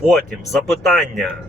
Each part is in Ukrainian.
Потім запитання.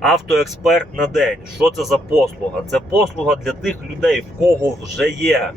Автоексперт на день. Що це за послуга? Це послуга для тих людей, в кого вже є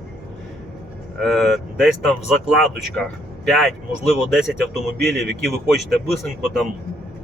е, десь там в закладочках 5, можливо, 10 автомобілів, які ви хочете бисенько там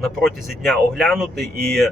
на протязі дня оглянути і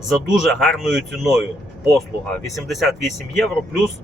за дуже гарною ціною. Послуга 88 євро плюс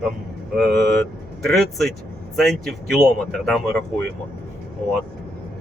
там, е, 30 центів кілометр, да, ми рахуємо. От.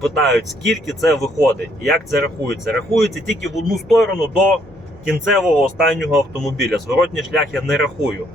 Питають, скільки це виходить, як це рахується. Рахується тільки в одну сторону до кінцевого останнього автомобіля. Зворотній шлях я не рахую.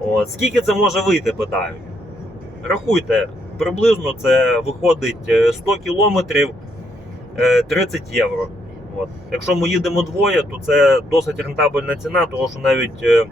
От. Скільки це може вийти, питають. Рахуйте, приблизно це виходить е, 100 кілометрів е, 30 євро. От. Якщо ми їдемо двоє, то це досить рентабельна ціна, тому що навіть е,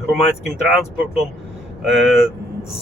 громадським транспортом, е,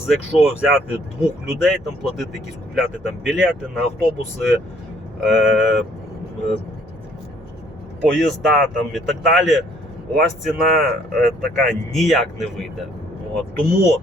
якщо взяти двох людей, там платити якісь купляти там білети на автобуси, е, е, поїзда там і так далі, у вас ціна е, така ніяк не вийде. От. Тому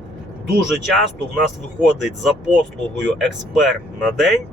дуже часто в нас виходить за послугою експерт на день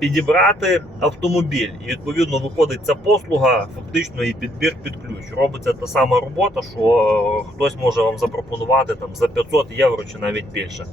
підібрати автомобіль. І відповідно виходить ця послуга, фактично і підбір під ключ. Робиться та сама робота, що е, хтось може вам запропонувати там за 500 євро чи навіть більше.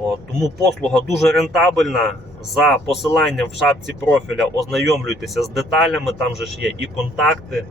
От, тому послуга дуже рентабельна. За посиланням в шапці профіля ознайомлюйтеся з деталями, там же ж є і контакти.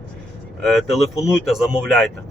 Е, Телефонуйте, замовляйте.